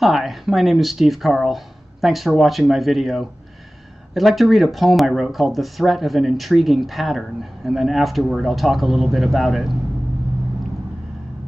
Hi, my name is Steve Carll. Thanks for watching my video. I'd like to read a poem I wrote called The Threat of an Intriguing Pattern, and then afterward I'll talk a little bit about it.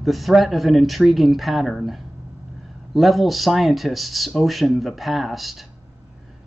The Threat of an Intriguing Pattern. Level scientists ocean the past.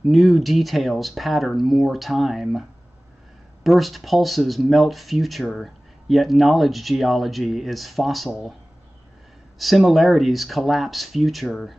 New details pattern more time. Burst pulses melt future, yet knowledge geology is fossil. Similarities collapse future.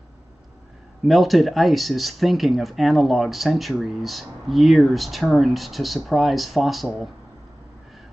Melted ice is thinking of analog centuries, years turned to surprise fossil.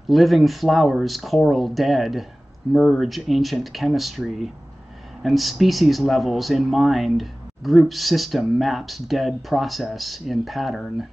Living flowers coral dead, merge ancient chemistry, and species levels in mind, group system maps dead process in pattern.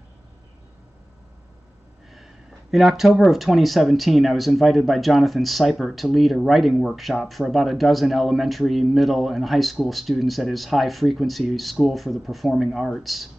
In October of 2017, I was invited by Jonathan Seipert to lead a writing workshop for about a dozen elementary, middle, and high school students at his high frequency School for the Performing Arts.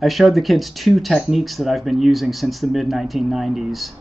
I showed the kids two techniques that I've been using since the mid 1990s.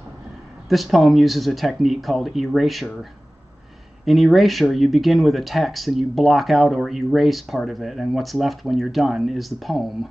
This poem uses a technique called erasure. In erasure, you begin with a text and you block out or erase part of it, and what's left when you're done is the poem.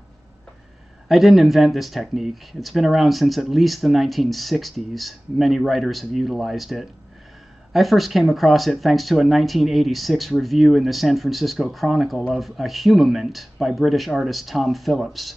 I didn't invent this technique. It's been around since at least the 1960s. Many writers have utilized it. I first came across it thanks to a 1986 review in the San Francisco Chronicle of A Humument by British artist Tom Phillips,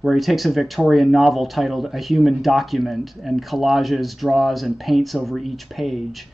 where he takes a Victorian novel titled A Human Document and collages, draws, and paints over each page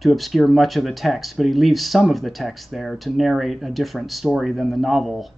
to obscure much of the text, but he leaves some of the text there to narrate a different story than the novel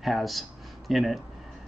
has in it.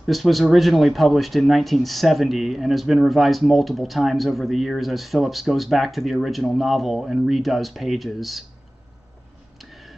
This was originally published in 1970 and has been revised multiple times over the years as Phillips goes back to the original novel and redoes pages.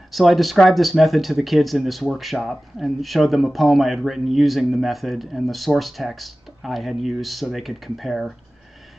So I described this method to the kids in this workshop and showed them a poem I had written using the method and the source text I had used so they could compare.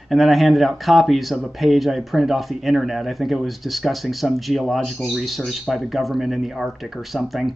And then I handed out copies of a page I had printed off the internet. I think it was discussing some geological research by the government in the Arctic or something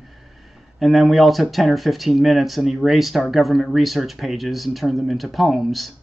and then we all took 10 or 15 minutes and erased our government research pages and turned them into poems.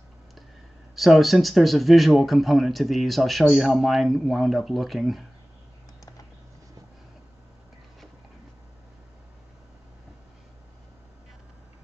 So since there's a visual component to these, I'll show you how mine wound up looking.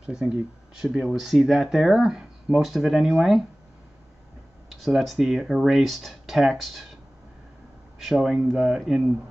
So I think you should be able to see that there, most of it anyway. So that's the erased text showing the in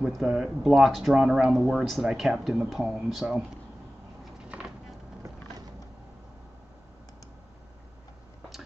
with the blocks drawn around the words that I kept in the poem. So.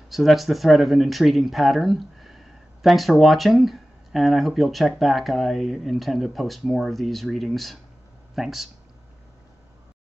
So that's the thread of an intriguing pattern. Thanks for watching, and I hope you'll check back. I intend to post more of these readings. Thanks.